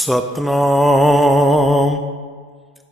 ਸਤਨਾਮ।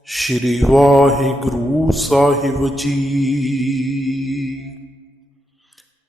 ਸ਼੍ਰੀ ਵਾਹਿਗੁਰੂ ਸਾਹਿਬ ਜੀ।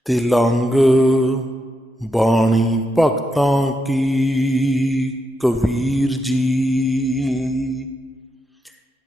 ਤਿਲੰਗ ਬਾਣੀ ਭਗਤਾਂ ਕੀ ਕਬੀਰ ਜੀ।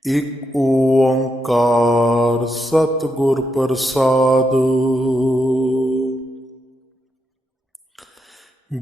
ਇਕ ਓੰਕਾਰ ਸਤਿਗੁਰ ਪ੍ਰਸਾਦ।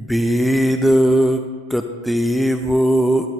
ਬੇਦ ਕਤੇਵ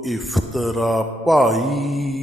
ਇਫਤਰਾ ਭਾਈ।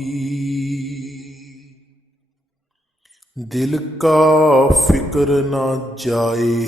ਦਿਲ ਕਾ ਫਿਕਰ ਨਾ ਜਾਏ।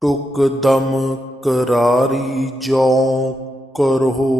ਟੁਕ ਦਮ ਕਰਾਰੀ ਜੋ ਕਰੋ।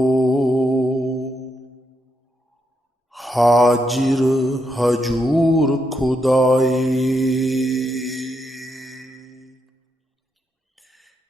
ਹਾਜ਼ਰ ਹਜੂਰ ਖੁਦਾਏ।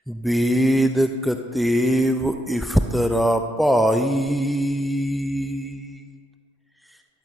ਬੇਦ ਕਤੇਵ ਇਫਤਰਾ ਭਾਈ।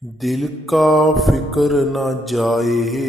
ਦਿਲ ਕਾ ਫਿਕਰ ਨਾ ਜਾਏ,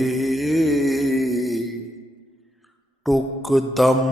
ਟੁਕ ਦਮ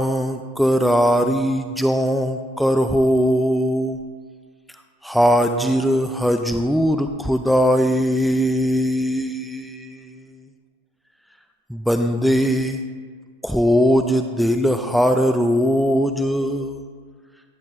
ਕਰਾਰੀ ਜੋ ਕਰੋ। ਹਾਜ਼ਰ ਹਜੂਰ ਖੁਦਾਏ। ਬੰਦੇ ਖੋਜ ਦਿਲ ਹਰ ਰੋਜ,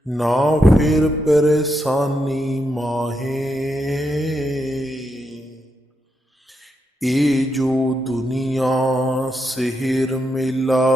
ਨਾ ਫਿਰ ਪਰੇਸ਼ਾਨੀ ਮਾਹੇ। ਏ ਜੋ ਦੁਨੀਆ ਸਿਹਰ ਮਿਲਾ,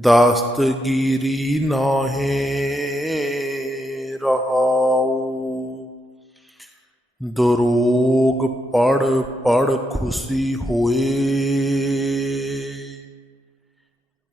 ਦਸਤਗੀਰੀ ਨਾਹੇ ਰਹਾਉ ਦਰੋਗ ਪੜ ਪੜ ਖੁਸ਼ੀ ਹੋਏ।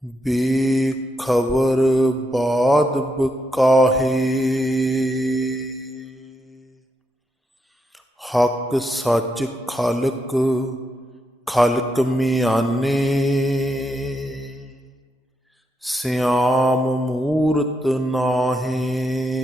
ਬੇਖਬਰ ਬਾਦ ਬਕਾਹੇ। ਹੱਕ ਸੱਚ ਖਲਕ ਖਲਕ ਮਿਆਨੇ। ਸਿਆਮ ਮੂਰਤ ਨਾਹੇ।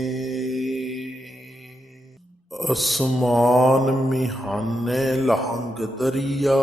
اسمان میہانے لہنگ دریا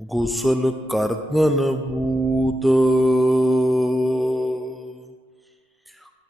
غسل کردن بود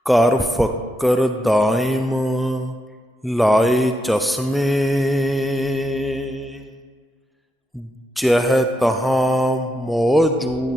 کر فکر دائم لائے چشمے جہ تہاں موجود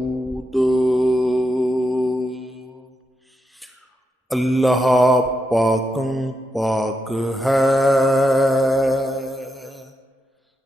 ਅੱਲਾਹ ਪਾਕੰ ਪਾਕ ਹੈ।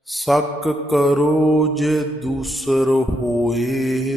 ਸਕ ਕਰੋ ਜੇ ਦੂਸਰ ਹੋਏ।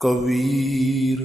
ਕਬੀਰ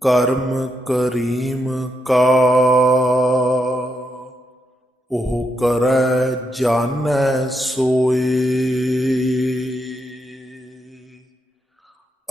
ਕਰਮ ਕਰੀਮ ਕਾ। ਉਹ ਕਰੈ ਜਾਣੈ ਸੋਏ।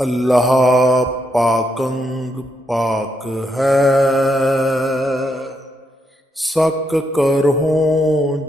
ਅੱਲਾਹ ਪਾਕੰਗ ਪਾਕ ਹੈ। ਸਕ ਕਰਹੋ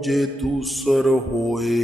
ਜੇ ਦੂਸਰ ਹੋਏ।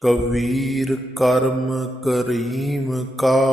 ਕਬੀਰ ਕਰਮ ਕਰੀਮ ਕਾ।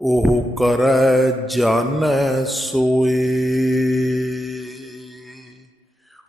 ਉਹ ਕਰੈ ਜਾਣੈ ਸੋਏ।